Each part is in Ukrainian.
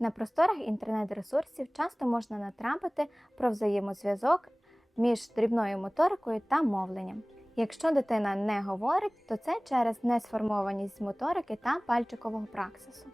На просторах інтернет-ресурсів часто можна натрапити про взаємозв'язок між дрібною моторикою та мовленням. Якщо дитина не говорить, то це через несформованість моторики та пальчикового праксису.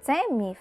Це міф,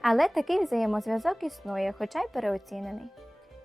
але такий взаємозв'язок існує, хоча й переоцінений.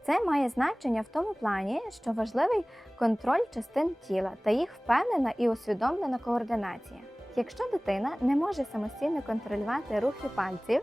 Це має значення в тому плані, що важливий контроль частин тіла та їх впевнена і усвідомлена координація. Якщо дитина не може самостійно контролювати рухи пальців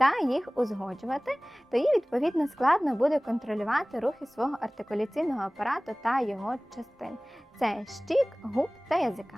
та їх узгоджувати, то їй відповідно складно буде контролювати рухи свого артикуляційного апарату та його частин це щік, губ та язика.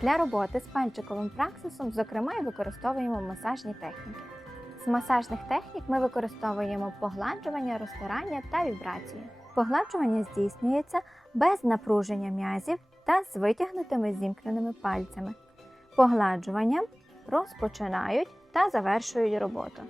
Для роботи з пальчиковим праксисом, зокрема, і використовуємо масажні техніки. З масажних технік ми використовуємо погладжування, розтирання та вібрацію. Погладжування здійснюється без напруження м'язів та з витягнутими зімкненими пальцями. Погладжуванням розпочинають та завершують роботу.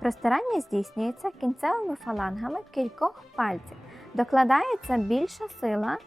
Розтирання здійснюється кінцевими фалангами кількох пальців. Докладається більша сила,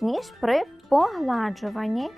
ніж при погладжуванні.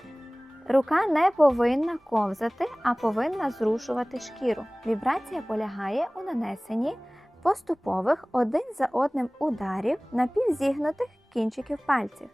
Рука не повинна ковзати, а повинна зрушувати шкіру. Вібрація полягає у нанесенні поступових один за одним ударів напівзігнутих кінчиків пальців.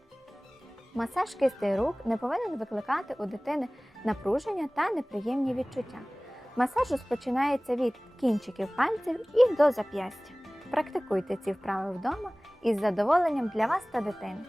Масаж кистей рук не повинен викликати у дитини напруження та неприємні відчуття. Масаж розпочинається від кінчиків пальців і до зап'ястя. Практикуйте ці вправи вдома із задоволенням для вас та дитини.